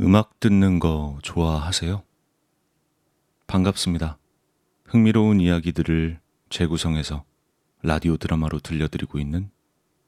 음악 듣는 거 좋아하세요? 반갑습니다. 흥미로운 이야기들을 재구성해서 라디오 드라마로 들려드리고 있는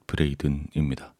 브레이든입니다.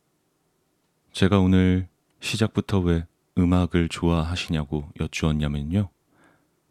제가 오늘 시작부터 왜 음악을 좋아하시냐고 여쭈었냐면요.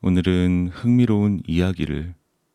오늘은 흥미로운 이야기를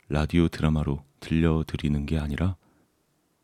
라디오 드라마로 들려드리는 게 아니라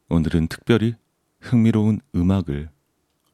오늘은 특별히 흥미로운 음악을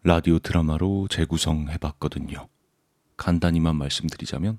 라디오 드라마로 재구성해 봤거든요. 간단히만 말씀드리자면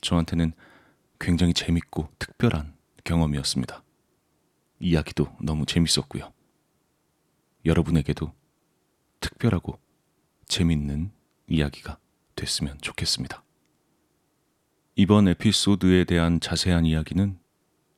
저한테는 굉장히 재밌고 특별한 경험이었습니다. 이야기도 너무 재밌었고요. 여러분에게도 특별하고 재밌는 이야기가 됐으면 좋겠습니다. 이번 에피소드에 대한 자세한 이야기는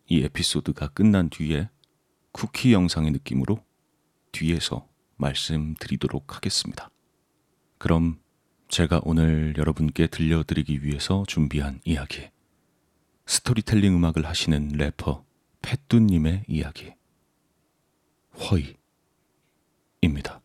이 에피소드가 끝난 뒤에 쿠키 영상의 느낌으로 뒤에서 말씀드리도록 하겠습니다. 그럼 제가 오늘 여러분께 들려드리기 위해서 준비한 이야기. 스토리텔링 음악을 하시는 래퍼 패뚜님의 이야기. 허이입니다.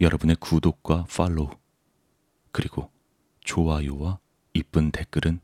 여러분의 구독과 팔로우, 그리고 좋아요와 이쁜 댓글은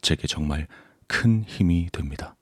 제게 정말 큰 힘이 됩니다.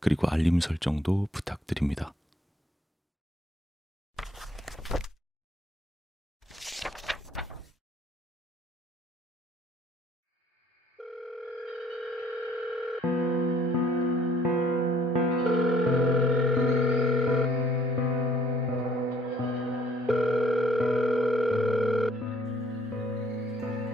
그리고 알림 설정도 부탁드립니다.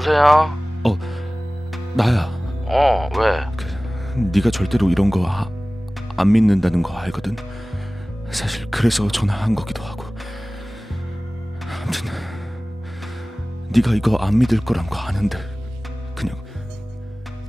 여보세요? 나야. 어 왜? 네가 절대로 이런 거안 믿는다는 거 알거든. 사실 그래서 전화한 거기도 하고. 아무튼 네가 이거 안 믿을 거란 거 아는데 그냥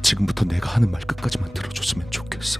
지금부터 내가 하는 말 끝까지만 들어줬으면 좋겠어.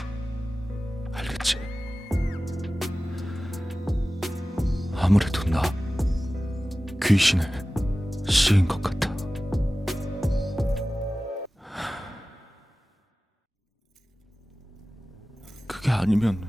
알겠지? 아무래도 나 귀신에 씌인 것 같아. 게 아니면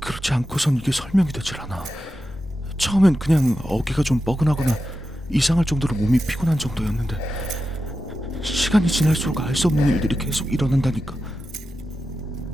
그렇지 않고선 이게 설명이 되질 않아. 처음엔 그냥 어깨가 좀 뻐근하거나 이상할 정도로 몸이 피곤한 정도였는데 시간이 지날수록 알 수 없는 일들이 계속 일어난다니까.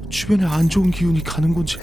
주변에 안 좋은 기운이 가는 건지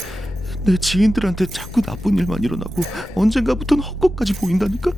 내 지인들한테 자꾸 나쁜 일만 일어나고 언젠가부터는 헛것까지 보인다니까.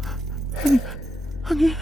아니 아니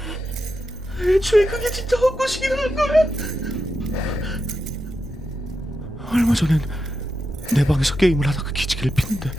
애초에 그게 진짜 헛것이긴 한 거야. 얼마 전엔 내 방에서 게임을 하다가 기지개를 피는데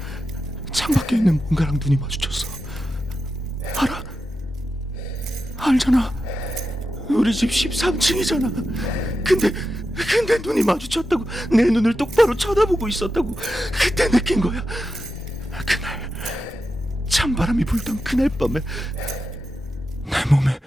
창밖에 있는 뭔가랑 눈이 마주쳤어. 알아? 알잖아. 우리 집 13층이잖아. 근데 근데 눈이 마주쳤다고 내 눈을 똑바로 쳐다보고 있었다고 그때 느낀 거야. 그날 찬바람이 불던 그날 밤에 내 몸에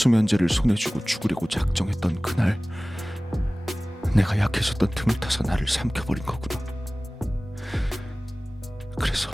수면제를 손에 쥐고 죽으려고 작정했던 그날 내가 약해졌던 틈을 타서 나를 삼켜버린 거구나. 그래서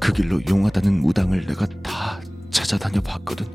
그 길로 용하다는 무당을 내가 다 찾아다녀 봤거든.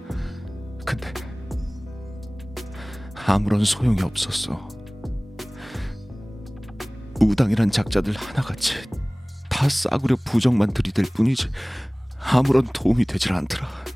근데 아무런 소용이 없었어. 무당이란 작자들 하나같이 다 싸구려 부정만 들이댈 뿐이지 아무런 도움이 되질 않더라.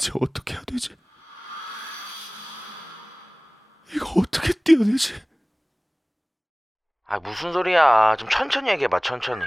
나 이제 어떻게 해야 되지? 이거 어떻게 띄어내지? 아 무슨 소리야? 좀 천천히 얘기해봐 천천히.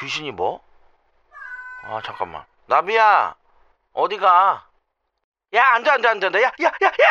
귀신이 뭐? 아 잠깐만. 나비야 어디 가? 야 안돼 안돼 안돼 안돼. 야야 야 야 야.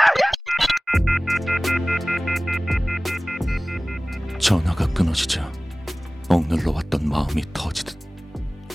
전화가 끊어지자 억눌러 왔던 마음이 터지듯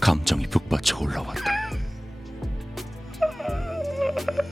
감정이 북받쳐 올라왔다.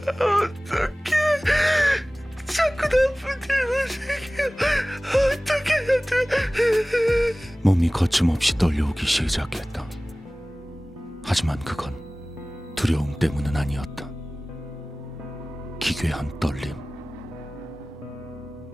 어떻게 자꾸 나쁜 일만 생겨? 어떻게 해야 돼? 몸이 거침없이 떨려오기 시작했다. 하지만 그건 두려움 때문은 아니었다. 기괴한 떨림.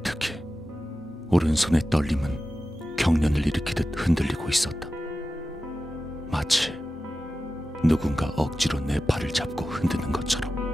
특히 오른손의 떨림은 경련을 일으키듯 흔들리고 있었다. 마치 누군가 억지로 내 팔을 잡고 흔드는 것처럼.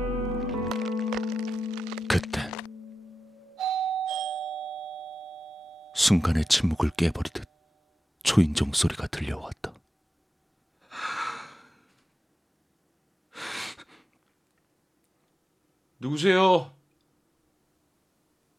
순간의 침묵을 깨버리듯 초인종 소리가 들려왔다. 누구세요?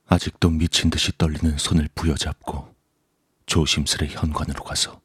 아직도 미친 듯이 떨리는 손을 부여잡고 조심스레 현관으로 가서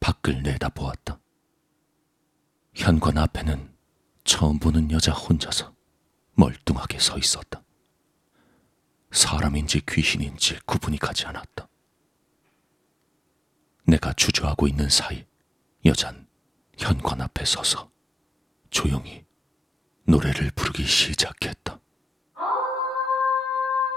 밖을 내다보았다. 현관 앞에는 처음 보는 여자 혼자서 멀뚱하게 서 있었다. 사람인지 귀신인지 구분이 가지 않았다. 내가 주저하고 있는 사이 여잔 현관 앞에 서서 조용히 노래를 부르기 시작했다.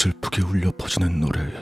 구슬프게 울려 퍼지는 노래에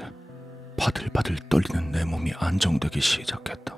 바들바들 떨리는 내 몸이 안정되기 시작했다.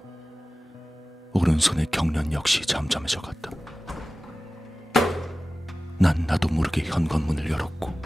오른손의 경련 역시 잠잠해져 갔다. 난 나도 모르게 현관문을 열었고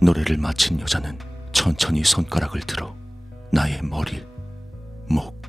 노래를 마친 여자는 천천히 손가락을 들어 나의 머리, 목,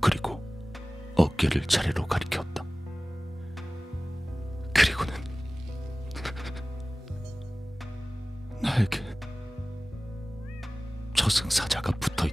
그리고 어깨를 차례로 가리켰다.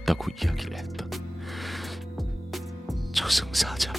있다고 이야기를 했다. 저승사자.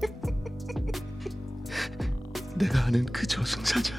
내가 아는 그 저승사자.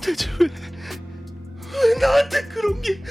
대체 왜, 왜 나한테 그런 게?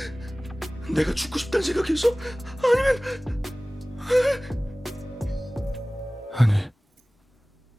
내가 죽고 싶다는 생각해서? 아니면 아니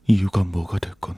이유가 뭐가 됐건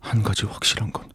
한 가지 확실한 건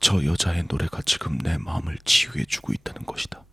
저 여자의 노래가 지금 내 마음을 치유해주고 있다는 것이다.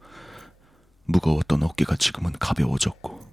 무거웠던 어깨가 지금은 가벼워졌고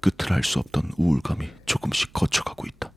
끝을 알 수 없던 우울감이 조금씩 거쳐가고 있다.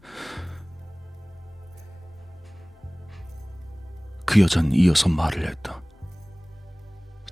그 여자는 이어서 말을 했다.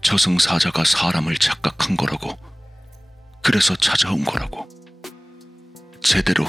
저승사자가 사람을 착각한 거라고. 그래서 찾아온 거라고. 제대로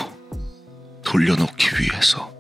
돌려놓기 위해서.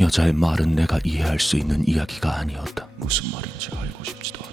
여자의 말은 내가 이해할 수 있는 이야기가 아니었다. 무슨 말인지 알고 싶지도 않아.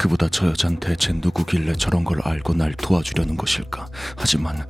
그보다 저 여잔 대체 누구길래 저런 걸 알고 날 도와주려는 것일까? 하지만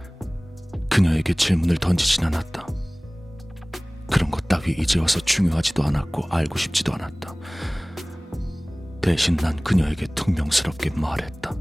그녀에게 질문을 던지진 않았다. 그런 것 따위 이제 와서 중요하지도 않았고 알고 싶지도 않았다. 대신 난 그녀에게 퉁명스럽게 말했다.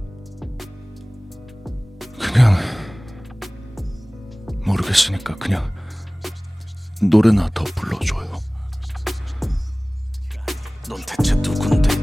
그냥 모르겠으니까 그냥 노래나 더 불러줘요. 넌 대체 누군데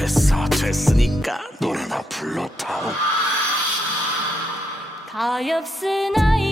됐어 됐으니까 노래나 불러다오. 가엾은 아이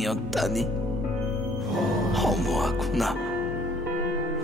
때문이었다니 허무하구나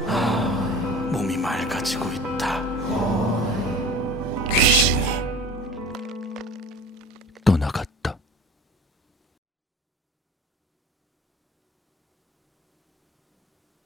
아, 몸이 맑아지고 있다 귀신이 떠나갔다.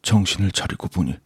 정신을 차리고 보니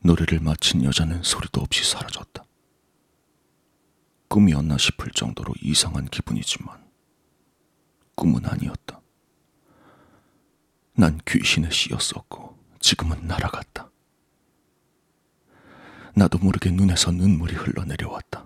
노래를 마친 여자는 소리도 없이 사라졌다. 꿈이었나 싶을 정도로 이상한 기분이지만 꿈은 아니었다. 난 귀신에 씌었었고 지금은 날아갔다. 나도 모르게 눈에서 눈물이 흘러내려왔다.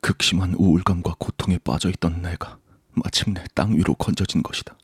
극심한 우울감과 고통에 빠져있던 내가 마침내 땅 위로 건져진 것이다.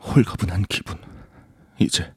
홀가분한 기분. 이제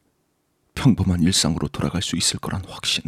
평범한 일상으로 돌아갈 수 있을 거란 확신.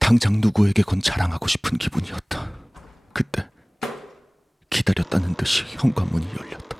당장 누구에게 건 자랑하고 싶은 기분이었다. 그때 기다렸다는 듯이 현관문이 열렸다.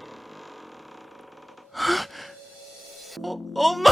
어, 엄마!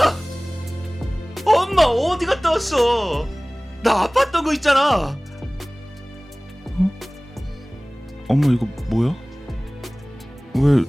엄마 어디 갔다 왔어? 나 아팠던 거 있잖아. 엄마 이거 뭐야? 왜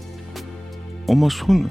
엄마 손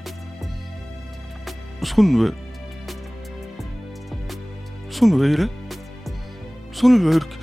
손 왜? 손 왜 이래? 손을 왜 이렇게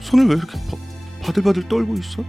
손을 왜 이렇게 바, 바들바들 떨고 있어?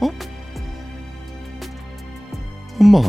어? 엄마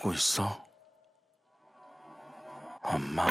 떨고 있어? 엄마.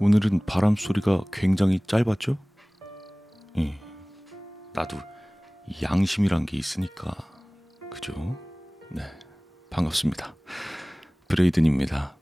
오늘은 바람 소리가 굉장히 짧았죠? 예. 나도 이 양심이란 게 있으니까 그죠? 네. 반갑습니다. 브레이든입니다.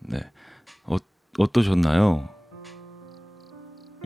네. 어, 어떠셨나요?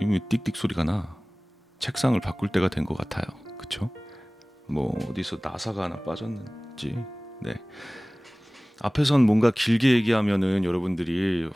이미 띡띡 소리가 나. 책상을 바꿀 때가 된 것 같아요. 그쵸? 뭐 어디서 나사가 하나 빠졌는지. 네. 앞에선 뭔가 길게 얘기하면은 여러분들이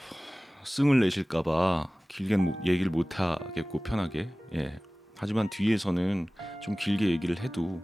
승을 내실까봐 길게 못- 얘기를 못 하겠고 편하게 예 하지만 뒤에서는 좀 길게 얘기를 해도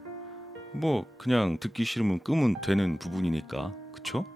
뭐 그냥 듣기 싫으면 끄면 되는 부분이니까 그쵸?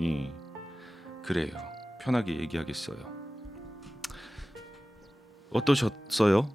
예 그래요 편하게 얘기하겠어요 어떠셨어요?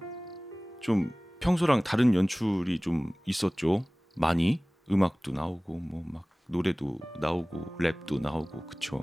좀 평소랑 다른 연출이 좀 있었죠 많이 음악도 나오고 뭐 막 노래도 나오고 랩도 나오고 그쵸?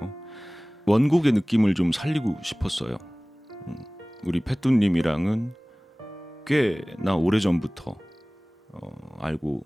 원곡의 느낌을 좀 살리고 싶었어요. 음, 우리 패뚜님이랑은 꽤나 오래 전부터 어, 알고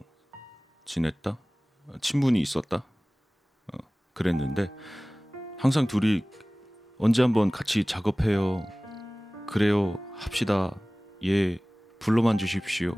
지냈다, 어, 친분이 있었다, 어, 그랬는데 항상 둘이 언제 한번 같이 작업해요, 그래요, 합시다, 예, 불러만 주십시오.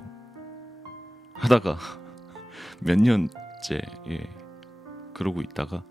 하다가 몇 년째 예, 그러고 있다가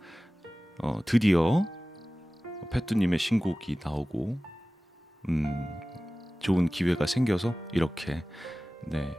어, 드디어 패뚜님의 신곡이 나오고 음, 좋은 기회가 생겨서 이렇게 네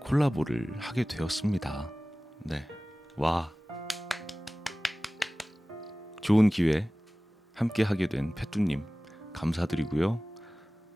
콜라보를 하게 되었습니다. 네, 와. 좋은 기회 함께 하게 된 패뚜님 감사드리고요.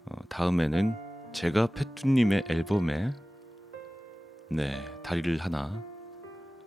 어, 다음에는 제가 패뚜님의 앨범에 네 다리를 하나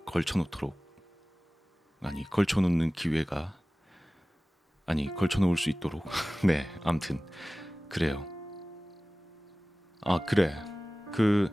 걸쳐놓도록 아니 걸쳐놓는 기회가 아니 걸쳐놓을 수 있도록. 네 암튼 그래요. 아 그래. 그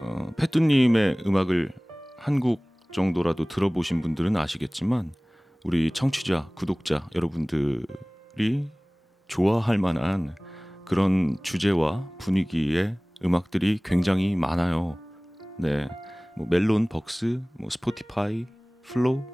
어, 패뚜님의 음악을 한 곡 정도라도 들어보신 분들은 아시겠지만 우리 청취자 구독자 여러분들이 좋아할 만한 그런 주제와 분위기의 음악들이 굉장히 많아요 네 뭐 멜론 벅스 뭐 스포티파이 플로우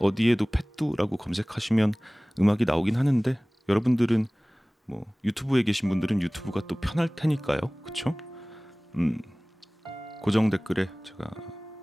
어디에도 팻두라고 검색하시면 음악이 나오긴 하는데 여러분들은 뭐 유튜브에 계신 분들은 유튜브가 또 편할 테니까요. 그쵸? 음, 고정 댓글에 제가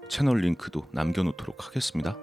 채널 링크도 남겨 놓도록 하겠습니다.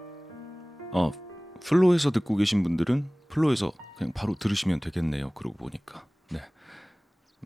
어, 플로에서 듣고 계신 분들은 플로에서 그냥 바로 들으시면 되겠네요. 그러고 보니까 네,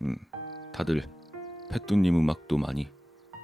음, 다들 팻두님 음악도 많이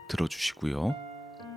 들어주시고요.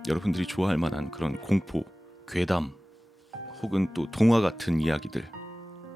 여러분들이 좋아할 만한 그런 공포, 괴담 혹은 또 동화 같은 이야기들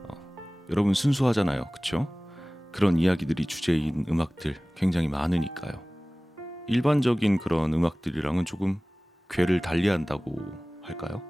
어, 여러분 순수하잖아요 그쵸? 그런 이야기들이 주제인 음악들 굉장히 많으니까요 일반적인 그런 음악들이랑은 조금 괴를 달리한다고 할까요?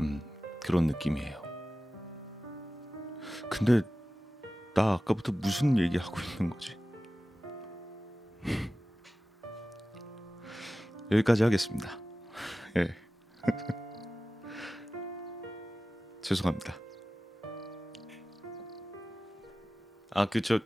음 그런 느낌이에요 근데 나 아까부터 무슨 얘기하고 있는 거지? 여기까지 하겠습니다 예. 죄송합니다. 아 그 저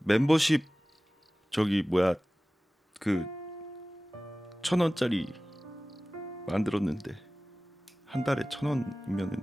멤버십 저기 뭐야 그 천 원짜리 만들었는데 한 달에 천 원이면은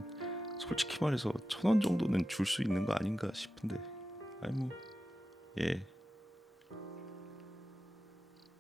솔직히 말해서 천 원 정도는 줄 수 있는 거 아닌가 싶은데 아니 뭐 예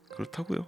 그렇다고요.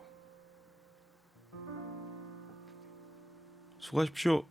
수고하십시오.